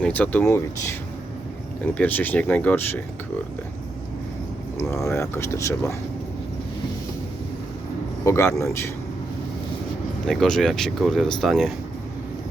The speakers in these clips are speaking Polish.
No i co tu mówić? Ten pierwszy śnieg najgorszy, kurde. No ale jakoś to trzeba ogarnąć. Najgorzej jak się kurde dostanie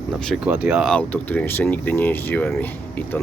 na przykład ja auto, którym jeszcze nigdy nie jeździłem i, i to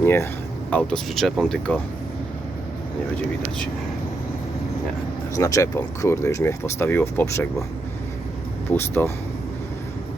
nie auto z przyczepą, tylko nie będzie widać. Nie, z naczepą. Kurde, już mnie postawiło w poprzek, bo pusto.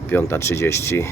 5.30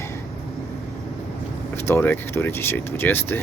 wtorek, który dzisiaj 20.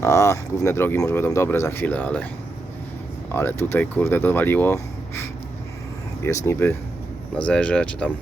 A główne drogi może będą dobre za chwilę, ale ale tutaj kurde dowaliło. Jest niby na zerze, czy tam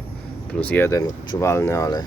plus jeden odczuwalny, ale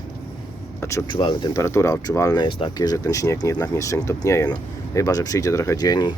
znaczy odczuwalny, temperatura odczuwalna jest takie, że ten śnieg jednak nie topnieje. No. Chyba, że przyjdzie trochę dzień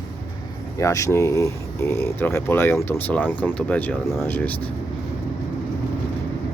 jaśniej i, i trochę poleją tą solanką, to będzie, ale na razie jest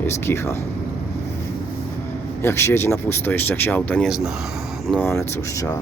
jest kicha. Jak się jedzie na pusto, jeszcze jak się auta nie zna. No ale cóż, trzeba,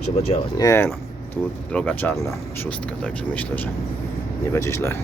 trzeba działać. Nie no, tu droga czarna, szóstka, także myślę, że nie będzie źle.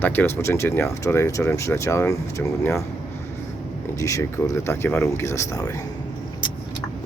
Takie rozpoczęcie dnia. Wczoraj wieczorem przyleciałem w ciągu dnia. I dzisiaj, kurde, takie warunki zostały.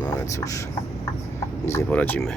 No ale cóż, nic nie poradzimy.